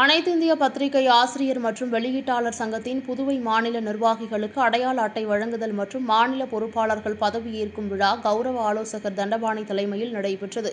அனைத்து இந்திய பத்திரிகை ஆசிரியர் மற்றும் வெளியீட்டாளர் சங்கத்தின் புதுவை மாநில நிர்வாகிகளுக்கு அடையாள அட்டை வழங்குதல் மற்றும் மாநில பொறுப்பாளர்கள் பதவியேற்கும் விழா கௌரவ ஆலோசகர் தண்டபாணி தலைமையில் நடைபெற்றது.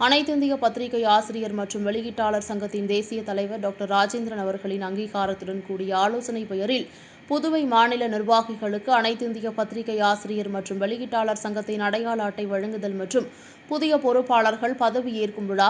அனைத்து இந்திய பத்திரிகை ஆசிரியர் மற்றும் வெளியீட்டாளர் சங்கத்தின் தேசிய தலைவர் டாக்டர் ராஜேந்திரன் அவர்களின் அங்கீகாரத்துடன் கூடிய ஆலோசனை பெயரில் புதுவை மாநில நிர்வாகிகளுக்கு அனைத்து இந்திய பத்திரிகை ஆசிரியர் மற்றும் வெளியீட்டாளர் சங்கத்தின் அடையாள அட்டை வழங்குதல் மற்றும் புதிய பொறுப்பாளர்கள் பதவியேற்கும் விழா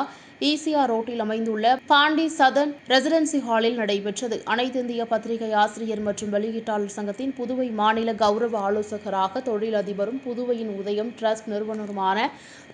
ஈசிஆர் ரோட்டில் அமைந்துள்ள பாண்டி சதன் ரெசிடென்சி ஹாலில் நடைபெற்றது. அனைத்து இந்திய பத்திரிகை ஆசிரியர் மற்றும் வெளியீட்டாளர் சங்கத்தின் புதுவை மாநில கௌரவ ஆலோசகராக தொழிலதிபரும் புதுவையின் உதயம் டிரஸ்ட் நிறுவனருமான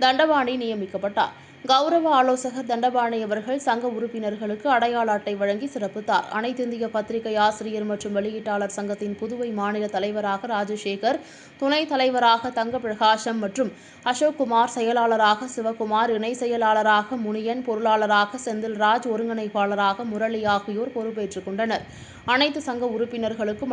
தண்டபாணி நியமிக்கப்பட்டார். கௌரவ ஆலோசகர் தண்டபாணி அவர்கள் சங்க உறுப்பினர்களுக்கு அடையாள அட்டை வழங்கி சிறப்பித்தார். அனைத்து இந்திய பத்திரிகை ஆசிரியர் மற்றும் வெளியீட்டாளர் சங்கத்தின் புதுவை மாநில தலைவராக ராஜசேகர் துணைத் தலைவராக தங்க பிரகாசம் மற்றும் அசோக்குமார் செயலாளராக சிவகுமார் இணை செயலாளராக முனியன் பொருளாளராக செந்தில்ராஜ் ஒருங்கிணைப்பாளராக முரளி ஆகியோர் பொறுப்பேற்றுக் கொண்டனர். அனைத்து சங்க உறுப்பினர்களுக்கும்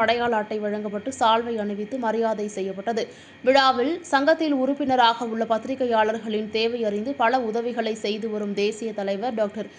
அடையாள அட்டை வழங்கப்பட்டு சால்வை அணிவித்து மரியாதை செய்யப்பட்டது. விழாவில் சங்கத்தில் உறுப்பினராக உள்ள பத்திரிகையாளர்களின் தேவை அறிந்து பல உதவிகள் செய்து வரும் தேசிய தலைவர் டாக்டர்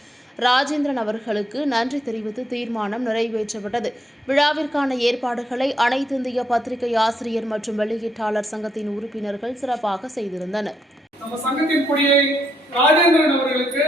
ராஜேந்திரன் அவர்களுக்கு நன்றி தெரிவித்து தீர்மானம் நிறைவேற்றப்பட்டது. விழாவிற்கான ஏற்பாடுகளை அனைத்து இந்திய பத்திரிகை ஆசிரியர் மற்றும் வெளியீட்டாளர் சங்கத்தின் உறுப்பினர்கள் சிறப்பாக செய்திருந்தனர். நம்ம சங்கத்தின் கொடியை ராஜேந்திரன் அவர்களுக்கு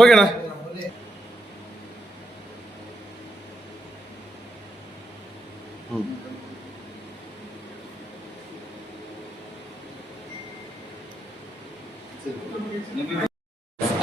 ஓகேண்ணா.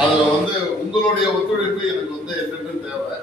அதுல வந்து உங்களுடைய ஒத்துழைப்பு எனக்கு வந்து என்றென்றும் தேவை.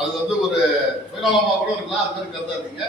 அது வந்து ஒரு சுயநலமா கூட இருக்கலாம் அது மாதிரி கருதாதீங்க.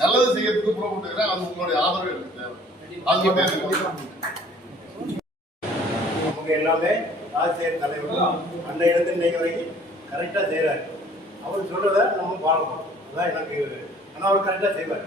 நல்லது செய்யறதுக்கு புறப்பட்டுக்கிறேன் அது உங்களுடைய ஆதரவு எனக்கு தேவை. அது மட்டும் எனக்கு எல்லாமே ஆசிரியர் தலைவர் அந்த இடத்துல இன்னைக்கு வரைக்கும் கரெக்டாக செய்கிறார் அவர் சொல்றதை நம்ம பாடணும் அதான் எனக்கு ஆனால் அவர் கரெக்டாக செய்வார்.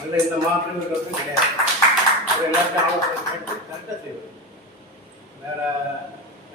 அதில் இந்த மாற்றம் இருக்கிறது கிடையாது. அவர் எல்லாத்தையும் ஆலோசனை கேட்டு கரெக்டாக செய்வார். வேற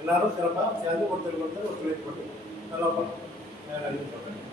எல்லாரும் சிறப்பாக சேர்ந்து ஒருத்தர் ஒருத்தர் ஒத்துழைப்பு போட்டு நல்லா பண்ணணும் வேற எதுவும் சொல்கிறேன்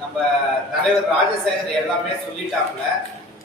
நம்ம தலைவர் ராஜசேகர் எல்லாமே சொல்லிட்டாங்க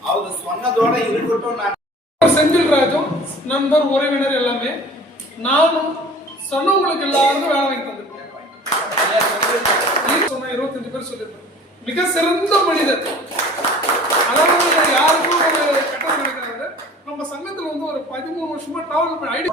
அவர் சொன்னதோட இருக்கட்டும் நான் செந்தில்ராஜும் நண்பர் உறவினர் எல்லாமே நானும் சொன்னவங்களுக்கு எல்லாருக்கும் வேலை வாங்கி தந்திருக்கேன். சொன்ன இருபத்தஞ்சு பேர் சொல்லியிருக்கேன் மிக சிறந்த மனிதர். அதாவது யாருக்கும் ஒரு கட்டணம் நம்ம சங்கத்துல வந்து ஒரு பதிமூணு வருஷமா டிராவல் பண்ணி ஐடி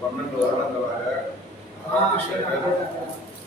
பன்னெண்டு வருடங்களாக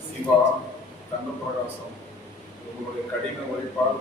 சிவா தங்கப்பிரகாசம் உங்களுடைய கடின உழைப்பால்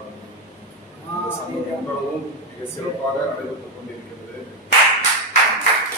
இந்த சங்கம் என்பதும் மிக சிறப்பாக நடைபெற்றுக் கொண்டிருக்கிறது.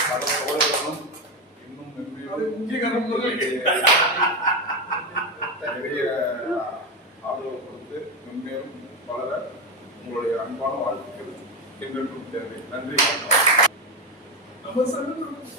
பல தோழர்களும் இன்னும் நிறைய ஆதரவு கொடுத்து மென்மேலும் வளர உங்களுடைய அன்பான வாழ்த்துக்கள். எங்களுக்கும் தேவை. நன்றி.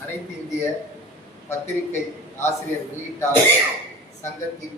அனைத்து இந்திய பத்திரிகை ஆசிரியர் வெளியீட்டாளர் சங்கத்தின்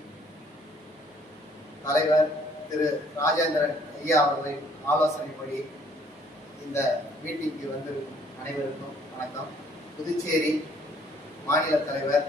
தலைவர் திரு ராஜேந்திரன் ஐயா அவர்களின் ஆலோசனைப்படி இந்த மீட்டிங்க்கு வந்திருக்கும் அனைவருக்கும் வணக்கம். புதுச்சேரி மாநில தலைவர்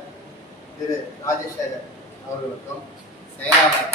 திரு ராஜசேகர் அவர்களுக்கும் செயலாளர்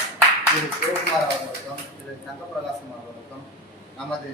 திரு சிவகுமார் அவர்களுக்கும் திரு தங்கப்பிரகாசம் அவர்களுக்கும் நமது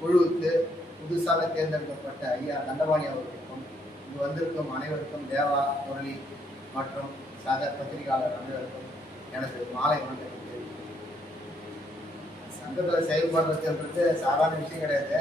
குழுவுக்கு புதுசாக தேர்ந்தெடுக்கப்பட்ட ஐயா தண்டபாணி அவர்களுக்கும் இங்கு வந்திருக்கும் அனைவருக்கும் தேவா முரளி மற்றும் சக பத்திரிகையாளர் அனைவருக்கும் எனது மாலை வணக்கம் தெரிவிக்கிறேன். சங்கத்தில் செயல்படுறதுன்றது சாதாரண விஷயம் கிடையாது.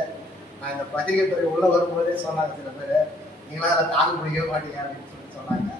நான் இந்த பத்திரிகை துறை உள்ள வரும்போதே சொன்னாங்க சில பேர். நீங்களாம் அதை தாக்கு பிடிக்கவே மாட்டீங்க அப்படின்னு சொல்லி சொன்னாங்க.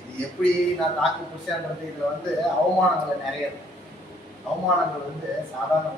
இது எப்படி நான் தாக்கு பிடிச்சேன்றது இதில் வந்து அவமானங்கள் நிறைய இருக்கு. அவமானங்கள் வந்து சாதாரண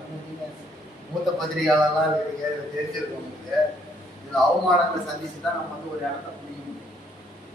மூத்த பத்திரிகையாளர்லாம் இருக்கீங்க இதை தெரிஞ்சிருக்கவங்களுக்கு இதில் அவமானங்களை சந்திச்சு தான் நம்ம வந்து ஒரு இடத்த புரிய முடியும்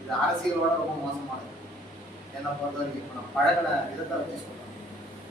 இது அரசியலோட ரொம்ப மோசமானது. என்னை பொறுத்த வரைக்கும் இப்போ நம்ம பழகின விதத்தை வச்சு சொல்றேன்.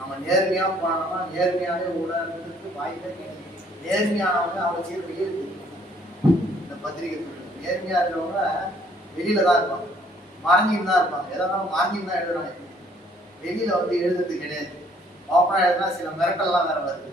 நம்ம நேர்மையாக போனோம்னா நேர்மையாகவே உணர்றதுக்கு வாய்ப்பே கிடையாது. நேர்மையானவங்க அவங்க சீர் வெளியே இந்த பத்திரிகை நேர்மையாக நேர்மையா இருக்கிறவங்க வெளியில தான் இருப்பாங்க. மறைஞ்சின்னு தான் இருப்பாங்க. எதாவது மறைஞ்சின்னு தான் எழுதுறாங்க. வெளியில வந்து எழுதுறது கிடையாது. ஓப்பனாக எழுதுனா சில மிரட்டல்லாம் வேற வருது.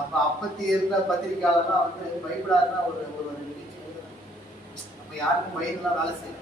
அப்ப அப்பத்தி இருந்த பத்திரிகையாளர்லாம் வந்து பயப்படாதுன்னா ஒரு ஒரு ஒரு நிகழ்ச்சி அப்ப யாருக்கும் பயந்துலாம் வேலை செய்யல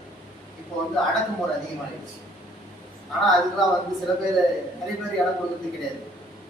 இப்போ வந்து அடக்குமுறை அதிகமாகிடுச்சு ஆனா அதுக்கெல்லாம் வந்து சில பேர் நிறைய பேர் இடம் கொடுக்கறது கிடையாது.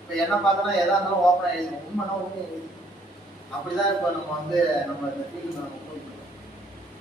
இப்போ என்ன பார்த்தோன்னா எதா இருந்தாலும் ஓப்பனாக எழுதுவோம் உண்மைனா உண்மை எழுதி அப்படிதான் இப்போ நம்ம வந்து நம்ம இந்த ஃபீல்டு நம்ம போயிட்டு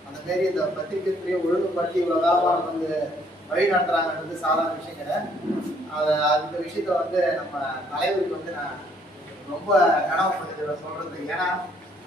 அந்த மாரி இந்த பத்திரிகை துறையை ஒழுங்குபடுத்தி இவ்வளோ வியாபாரம் வந்து வழி நடத்துறாங்கன்றது சாதாரண விஷயம் கிடையாது. அதை அந்த விஷயத்த வந்து நம்ம தலைவருக்கு வந்து நான் ரொம்ப கடமைப்பட்டு சொல்றது. ஏன்னா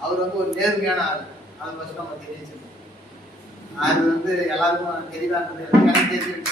அவர் வந்து ஒரு நேர்மையான ஆள். அதை ஃபஸ்ட் நம்ம தெரிவிச்சிருக்கோம் அது வந்து எல்லாருக்கும் தெரியலான்றது எனக்கு தெரிஞ்ச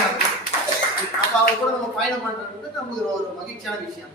அவர் அப்போ அவர் கூட நம்ம பயணம் பண்றது வந்து நமக்கு ஒரு மகிழ்ச்சியான விஷயம்.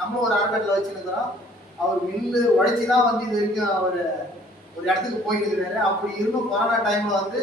நம்ம ஒரு அறக்கட்டில் வச்சுருக்கிறோம். அவர் மில்லு உழைச்சி தான் வந்து இது வரைக்கும் அவர் ஒரு இடத்துக்கு போயிருக்கிறாரு. அப்படி இருந்தும் கொரோனா டைமில் வந்து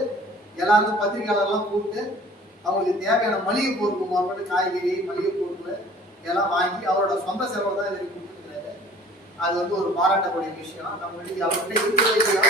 எல்லாருக்கும் பத்திரிகையாளர்லாம் கூப்பிட்டு அவங்களுக்கு தேவையான மளிகை பொருட்கள் முதல்ல காய்கறி மளிகை பொருட்கள் இதெல்லாம் வாங்கி அவரோட சொந்த செலவு தான் இதுக்கு கொடுத்துருக்காரு அது வந்து ஒரு பாராட்டக்கூடிய விஷயம். நம்ம அவர்கிட்ட இருக்கிற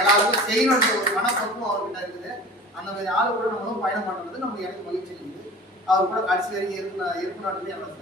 எல்லாருக்கும் செய்யணுன்ற ஒரு மனப்பக்குவம் அவர்கிட்ட இருக்குது. அந்த மாதிரி ஆளு கூட நம்மளும் பயணம் பண்ணுறது நமக்கு எனக்கு மகிழ்ச்சி இருக்குது அவர் கூட கடைசி வரைக்கும் இருக்கணும் இருக்கணுன்றது என்னோட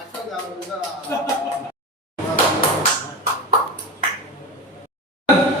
அசோக் அவருக்கு தான்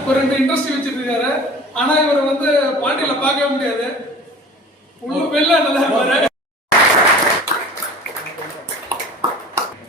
ஒரு ரெண்டு இண்டஸ்ட்ரி வச்சுட்டு இருக்காரு ஆனா இவர் வந்து பாண்டியில பார்க்கவே முடியாது. உள்ள வெளில நல்லா இருப்பாரு